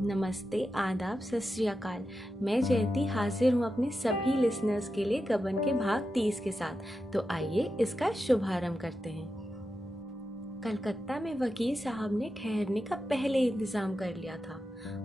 नमस्ते, आदाब, सत मैं जयती हाजिर हूँ अपने सभी लिसनर्स के लिए गबन के भाग तीस के साथ। तो आइए इसका शुभारंभ करते हैं। कलकत्ता में वकील साहब ने ठहरने का पहले इंतज़ाम कर लिया था।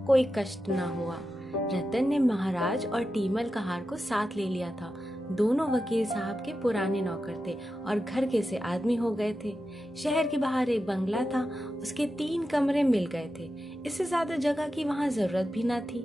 कोई कष्ट ना हुआ। रतन ने महाराज और टीमल कहार को साथ ले लिया था। दोनों वकील साहब के पुराने नौकर थे और घर के से आदमी हो गए थे। शहर के बाहर एक बंगला था, उसके तीन कमरे मिल गए थे। इससे ज़्यादा जगह की वहाँ ज़रूरत भी ना थी।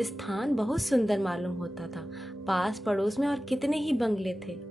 स्थान बहुत सुंदर मालूम होता था पास पड़ोस में और कितने ही बंगले थे।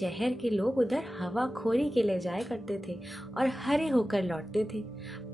शहर के लोग उधर हवा खोरी के ले जाया करते थे और हरे होकर लौटते थे।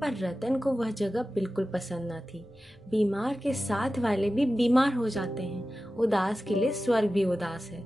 पर रतन को वह जगह बिल्कुल पसंद न थी। बीमार के साथ वाले भी बीमार हो जाते हैं। उदास के लिए स्वर्ग भी उदास है।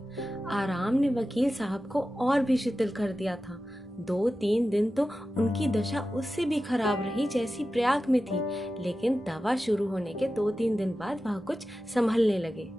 आराम ने वकील साहब को और भी शिथिल कर दिया था। दो तीन दिन तो उनकी दशा उससे भी खराब रही जैसी प्रयाग में थी, लेकिन दवा शुरू होने के दो तीन दिन बाद वह कुछ संभलने लगे।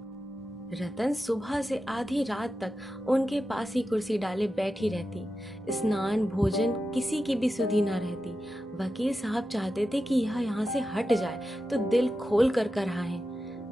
रतन सुबह से आधी रात तक उनके पास ही कुर्सी डाले बैठी रहती। स्नान, भोजन, किसी की भी सुधी ना रहती। वकील साहब चाहते थे कि यह यहाँ से हट जाए तो दिल खोल कर कर है।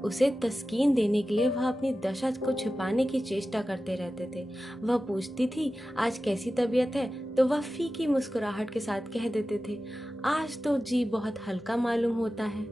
उसे तस्कीन देने के लिए वह अपनी दशा को छुपाने की चेष्टा करते रहते थे। वह पूछती थी, आज कैसी तबीयत है? तो वह फीकी मुस्कुराहट के साथ कह देते थे, आज तो जी बहुत हल्का मालूम होता है।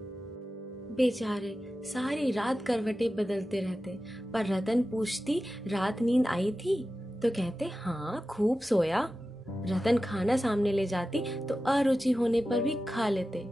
बेचारे सारी रात करवटे बदलते रहते। पर रतन पूछती, रात नींद आई थी? तो कहते हाँ खूब सोया। रतन खाना सामने ले जाती तो अरुचि होने पर भी खा लेते।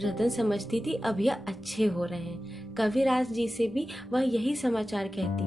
रतन समझती थी, अब यह अच्छे हो रहे हैं। कविराज जी से भी वह यही समाचार कहती,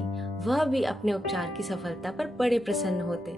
वह भी अपने उपचार की सफलता पर बड़े प्रसन्न होते।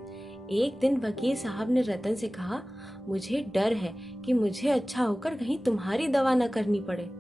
एक दिन वकील साहब ने रतन से कहा, मुझे डर है कि मुझे अच्छा होकर कहीं तुम्हारी दवा न करनी पड़े।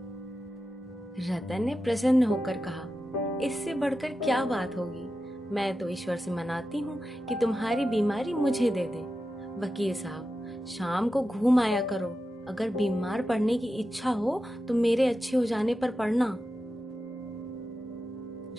रतन ने प्रसन्न होकर कहा, इससे बढ़कर क्या बात होगी? मैं तो ईश्वर से मनाती हूँ कि तुम्हारी बीमारी मुझे दे दे। वकील साहब, शाम को घूम आया करो। अगर बीमार पड़ने की इच्छा हो तो मेरे अच्छे हो जाने पर पढ़ना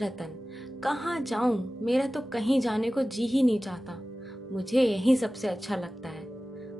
रतन, कहाँ जाऊँ? मेरा तो कहीं जाने को जी ही नहीं चाहता। मुझे यही सबसे अच्छा लगता है।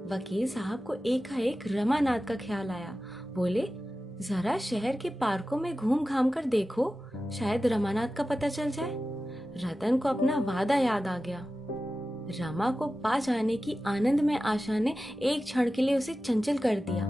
वकील साहब को एकाएक रमानाथ का ख्याल आया। बोले जरा शहर के पार्कों में घूम घाम कर देखो, शायद रमानाथ का पता चल जाए। रतन को अपना वादा याद आ गया। रमा को पा जाने की आनंद में आशा ने एक क्षण के लिए उसे चंचल कर दिया।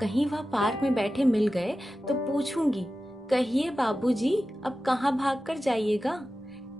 कहीं वह पार्क में बैठे मिल गए तो पूछूँगी, कहिए बाबूजी, अब कहाँ भाग कर जाइएगा?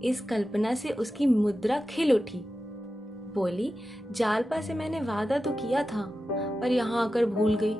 इस कल्पना से उसकी मुद्रा खिल उठी। बोली, जालपा से मैंने वादा तो किया था, पर यहाँ आकर भूल गई।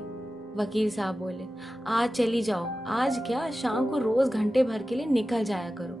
वकील साहब बोले, आज चली जाओ। आज क्या? शाम को रोज घंटे भर के लिए निकल जाया करो।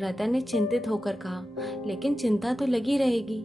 रतन ने चिंतित होकर कहा, लेकिन चिंता तो लगी रहेगी।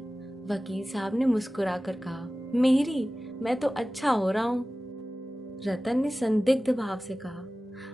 वकील साहब ने मुस्कुरा कर कहा मेरी मैं तो अच्छा हो रहा हूँ। रतन ने संदिग्ध भाव से कहा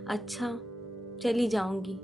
अच्छा चली जाऊँगी।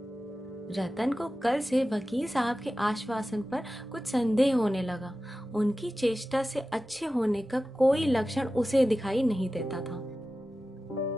रतन को कल से वकील साहब के आश्वासन पर कुछ संदेह होने लगा। उनकी चेष्टा से अच्छे होने का कोई लक्षण उसे दिखाई नहीं देता था।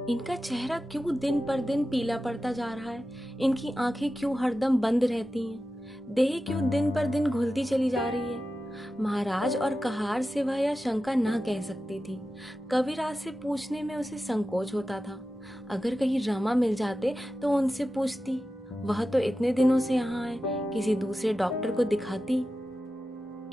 इनका चेहरा क्यों दिन पर दिन पीला पड़ता जा रहा है? इनकी आँखें क्यों हरदम बंद रहती हैं? देह क्यों दिन पर दिन घुलती चली जा रही है? महाराज और कहार से वह यह शंका न कह सकती थी। कविराज से पूछने में उसे संकोच होता था। अगर कहीं रमा मिल जाते तो उनसे पूछती, वह तो इतने दिनों से यहाँ है, किसी दूसरे डॉक्टर को दिखाती?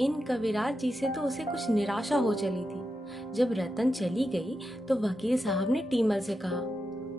इन कविराज जी से तो उसे कुछ निराशा हो चली थी। जब रतन चली गई तो वकील साहब ने टीमल से कहा,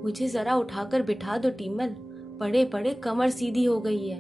मुझे जरा उठाकर बिठा दो टीमल पड़े पड़े कमर सीधी हो गई है।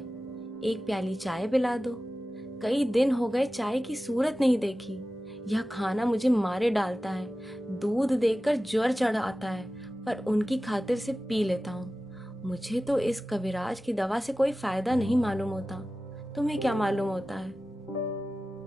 एक प्याली चाय पिला दो। कई दिन हो गए चाय की सूरत नहीं देखी। यह खाना मुझे मारे डालता है, दूध देकर ज्वर चढ़ आता है, पर उनकी खातिर से पी लेता हूँ। मुझे तो इस कविराज की दवा से कोई फ़ायदा नहीं मालूम होता। तुम्हें क्या मालूम होता है?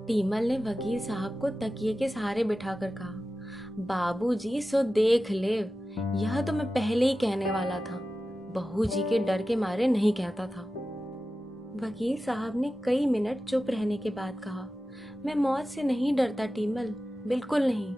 टीमल ने वकील साहब को तकिए के सहारे बिठाकर कहा, बाबूजी, सो देख ले यह तो मैं पहले ही कहने वाला था। बहू जी के डर के मारे नहीं कहता था। वकील साहब ने कई मिनट चुप रहने के बाद कहा, मैं मौत से नहीं डरता टीमल बिल्कुल नहीं।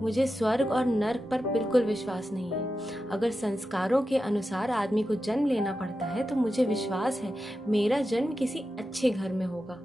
मुझे स्वर्ग और नर्क पर बिल्कुल विश्वास नहीं है। अगर संस्कारों के अनुसार आदमी को जन्म लेना पड़ता है तो मुझे विश्वास है, मेरा जन्म किसी अच्छे घर में होगा।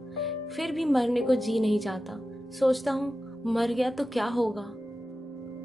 फिर भी मरने को जी नहीं चाहता सोचता हूँ, मर गया तो क्या होगा?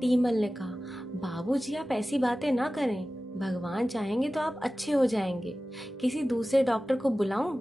टीमल ने कहा, बाबूजी, आप ऐसी बातें ना करें। भगवान चाहेंगे तो आप अच्छे हो जाएँगे। किसी दूसरे डॉक्टर को बुलाऊं?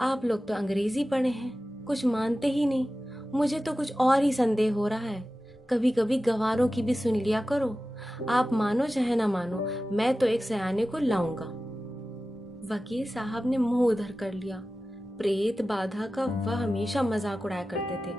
आप लोग तो अंग्रेज़ी पढ़े हैं, कुछ मानते ही नहीं। मुझे तो कुछ और ही संदेह हो रहा है। कभी कभी गवारों की भी सुन लिया करो। आप मानो चाहे ना मानो, मैं तो एक सयाने को लाऊँगा। वकील साहब ने मुँह उधर कर लिया। प्रेत बाधा का वह हमेशा मज़ाक उड़ाया करते थे।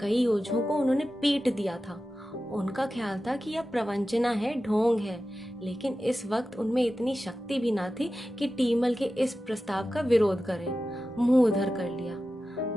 कई ओझों को उन्होंने पीट दिया था। उनका ख्याल था कि यह प्रवंचना है, ढोंग है, लेकिन इस वक्त उनमें इतनी शक्ति भी ना थी कि टीमल के इस प्रस्ताव का विरोध करें। मुँह उधर कर लिया।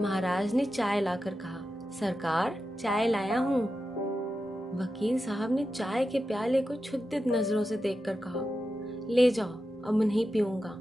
महाराज ने चाय लाकर कहा, सरकार, चाय लाया हूँ। वकील साहब ने चाय के प्याले को छुद्दित नज़रों से देखकर कहा, ले जाओ, अब नहीं पीऊँगा।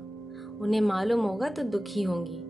उन्हें मालूम होगा तो दुखी होंगी।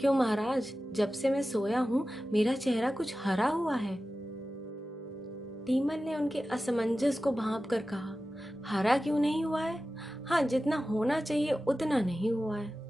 क्यों महाराज? जब से मैं सोया हूँ, मेरा चेहरा कुछ हरा हुआ है। टीमन ने उनके असमंजस को भाप कर कहा, हरा क्यों नहीं हुआ है? हाँ जितना होना चाहिए, उतना नहीं हुआ है।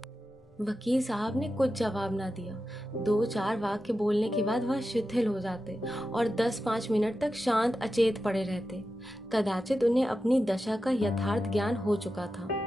वकील साहब ने कुछ जवाब ना दिया। दो चार वाक्य बोलने के बाद वह शिथिल हो जाते और दस पाँच मिनट तक शांत, अचेत पड़े रहते। कदाचित उन्हें अपनी दशा का यथार्थ ज्ञान हो चुका था।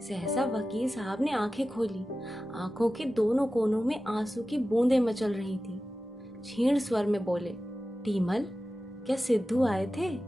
सहसा वकील साहब ने आँखें खोली। आँखों के दोनों कोनों में आँसू की बूंदें मचल रही थी। छीण स्वर में बोले, टीमल, क्या सिद्धू आए थे?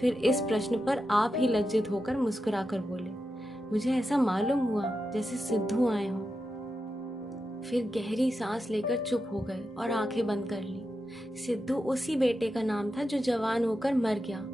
फिर इस प्रश्न पर आप ही लज्जित होकर मुस्कुराकर बोले, मुझे ऐसा मालूम हुआ जैसे सिद्धू आए हों। फिर गहरी सांस लेकर चुप हो गए और आँखें बंद कर ली। सिद्धू उसी बेटे का नाम था जो जवान होकर मर गया।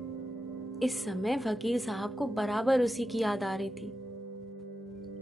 इस समय वकील साहब को बराबर उसी की याद आ रही थी।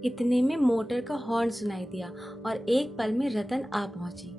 इतने में मोटर का हॉर्न सुनाई दिया और एक पल में रतन आ पहुँची।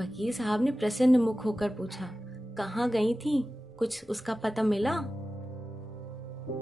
वकील साहब ने प्रसन्न मुख होकर पूछा, कहाँ गई थी? कुछ उसका पता मिला?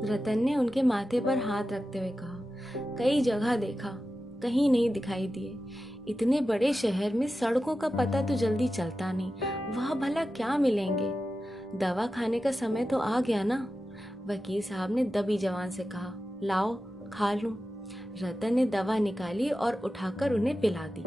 रतन ने उनके माथे पर हाथ रखते हुए कहा, कई जगह देखा, कहीं नहीं दिखाई दिए। इतने बड़े शहर में सड़कों का पता तो जल्दी चलता नहीं, वह भला क्या मिलेंगे? दवा खाने का समय तो आ गया ना? वकील साहब ने दबी जवान से कहा, लाओ, खा लूँ। रतन ने दवा निकाली और उठाकर उन्हें पिला दी।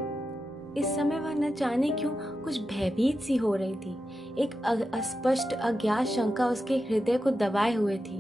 इस समय वह न जाने क्यों कुछ भयभीत सी हो रही थी। एक अस्पष्ट अज्ञात शंका उसके हृदय को दबाए हुए थी।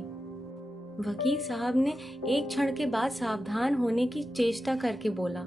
वकील साहब ने एक क्षण के बाद सावधान होने की चेष्टा करके बोला,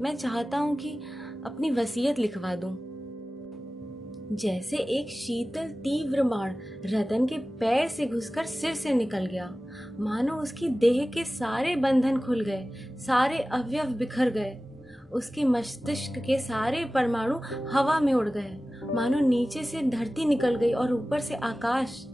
मैं चाहता हूँ कि अपनी वसीयत लिखवा दूँ। जैसे एक शीतल तीव्र मार रतन के पैर से घुसकर सिर से निकल गया। मानो उसकी देह के सारे बंधन खुल गए, सारे अवयव बिखर गए। उसके मस्तिष्क के सारे परमाणु हवा में उड़ गए। मानो नीचे से धरती निकल गई और ऊपर से आकाश।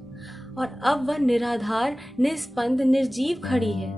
और अब वह निराधार निस्पंद निर्जीव खड़ी है।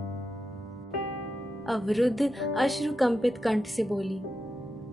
अवरुद्ध अश्रु कंपित कंठ से बोली,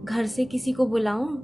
घर से किसी को बुलाऊं?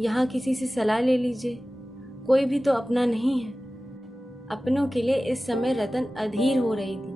यहाँ किसी से सलाह ले लीजिए। कोई भी तो अपना नहीं है। अपनों के लिए इस समय रतन अधीर हो रही थी।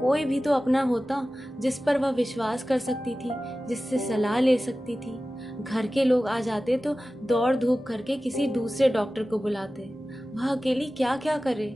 कोई भी तो अपना होता जिस पर वह विश्वास कर सकती थी, जिससे सलाह ले सकती थी। घर के लोग आ जाते तो दौड़ धूप करके किसी दूसरे डॉक्टर को बुलाते। वह अकेली क्या क्या करे?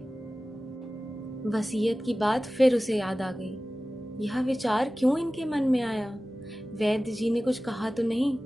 वसीयत की बात फिर उसे याद आ गई। यह विचार क्यों इनके मन में आया? वैद्य जी ने कुछ कहा तो नहीं।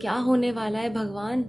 क्या होने वाला है भगवान?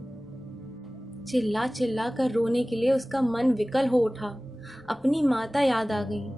चिल्ला चिल्ला कर रोने के लिए उसका मन विकल हो उठा। अपनी माता याद आ गई।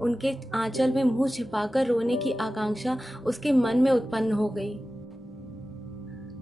उनके आंचल में मुँह छिपाकर रोने की आकांक्षा उसके मन में उत्पन्न हो गई।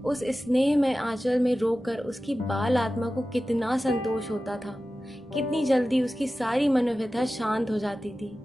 उस स्नेह में आंचल में रोकर उसकी बाल आत्मा को कितना संतोष होता था। कितनी जल्दी उसकी सारी मनोव्यथा शांत हो जाती थी।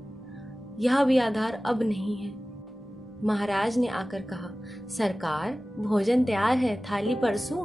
यह भी आधार अब नहीं है। महाराज ने आकर कहा, सरकार, भोजन तैयार है, थाली परसू?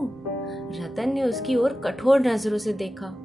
रतन ने उसकी ओर कठोर नज़रों से देखा।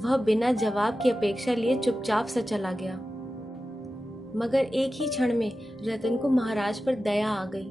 वह बिना जवाब की अपेक्षा लिए चुपचाप सा चला गया। मगर एक ही क्षण में रतन को महाराज पर दया आ गई।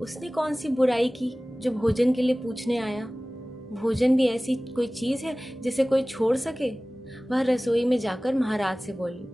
उसने कौन सी बुराई की जो भोजन के लिए पूछने आया? भोजन भी ऐसी कोई चीज़ है जिसे कोई छोड़ सके? वह रसोई में जाकर महाराज से बोली,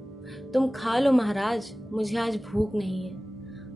तुम खा लो महाराज, मुझे आज भूख नहीं है।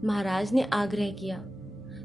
महाराज ने आग्रह किया,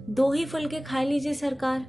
दो ही फुलके खा लीजिए सरकार।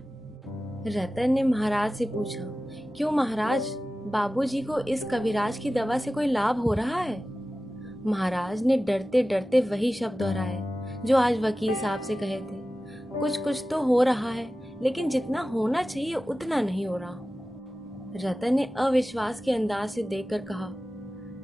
रतन ने महाराज से पूछा, क्यों महाराज? बाबूजी को इस कविराज की दवा से कोई लाभ हो रहा है? महाराज ने डरते डरते वही शब्द दोहराए, जो आज वकील साहब से कहे थे। कुछ कुछ तो हो रहा है, लेकिन जितना होना चाहिए उतना नहीं हो रहा। रतन ने अविश्वास के अंदाज से देखकर कहा,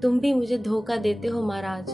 तुम भी मुझे धोखा देते हो महाराज।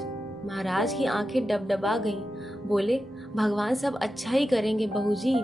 महाराज की आँखें डबडबा गईं। बोले, भगवान सब अच्छा ही करेंगे बहू जी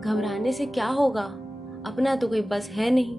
घबराने से क्या होगा? अपना तो कोई बस है नहीं।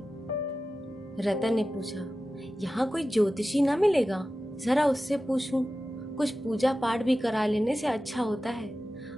रतन ने पूछा, यहाँ कोई ज्योतिषी ना मिलेगा? जरा उससे पूछूँ। कुछ पूजा पाठ भी करा लेने से अच्छा होता है।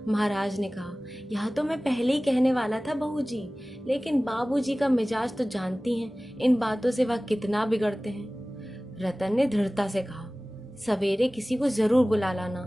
महाराज ने कहा, यह तो मैं पहले ही कहने वाला था बहू जी लेकिन बाबूजी का मिजाज तो जानती हैं, इन बातों से वह कितना बिगड़ते हैं। रतन ने दृढ़ता से कहा, सवेरे किसी को ज़रूर बुला लाना।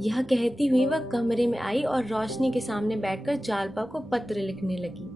यह कहती हुई वह कमरे में आई और रोशनी के सामने बैठकर जालपा को पत्र लिखने लगी।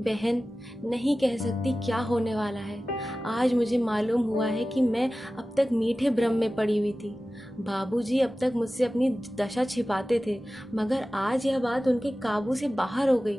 बहन, नहीं कह सकती क्या होने वाला है। आज मुझे मालूम हुआ है कि मैं अब तक मीठे भ्रम में पड़ी हुई थी। बाबूजी अब तक मुझसे अपनी दशा छिपाते थे, मगर आज यह बात उनके काबू से बाहर हो गई।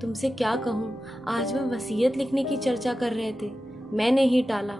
तुमसे क्या कहूँ? आज वह वसीयत लिखने की चर्चा कर रहे थे। मैंने ही टाला।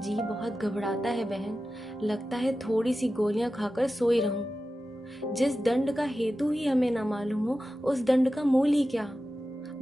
जी, बहुत घबराता है बहन। लगता है थोड़ी सी गोलियाँ खाकर सोई रहूँ। जिस दंड का हेतु ही हमें न मालूम हो, उस दंड का मूल ही क्या?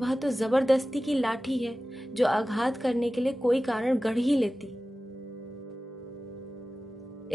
वह तो ज़बरदस्ती की लाठी है, जो आघात करने के लिए कोई कारण गढ़ ही लेती।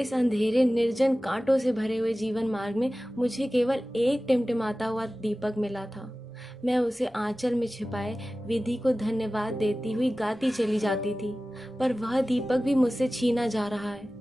इस अंधेरे, निर्जन कांटों से भरे हुए जीवन मार्ग में मुझे केवल एक टिमटिमाता हुआ दीपक मिला था। मैं उसे आंचल में छिपाए, विधि को धन्यवाद देती हुई गाती चली जाती थी, पर वह दीपक भी मुझसे छीना जा रहा है।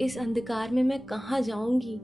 इस अंधकार में मैं कहाँ जाऊँगी?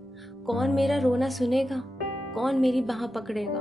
कौन मेरा रोना सुनेगा? कौन मेरी बाह पकड़ेगा?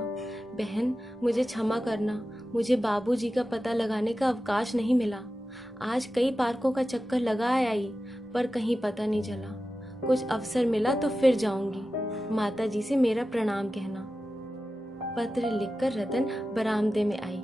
बहन, मुझे क्षमा करना। मुझे बाबूजी का पता लगाने का अवकाश नहीं मिला। आज कई पार्कों का चक्कर लगा आई, पर कहीं पता नहीं चला। कुछ अवसर मिला तो फिर जाऊँगी। माता जी से मेरा प्रणाम कहना। पत्र लिखकर रतन बरामदे में आई।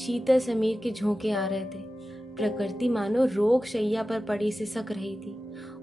शीतल समीर के झोंके आ रहे थे। प्रकृति मानो रोग शैया पर पड़ी से सक रही थी।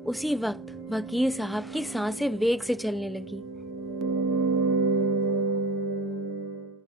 उसी वक्त वकील साहब की साँसें वेग से चलने लगी।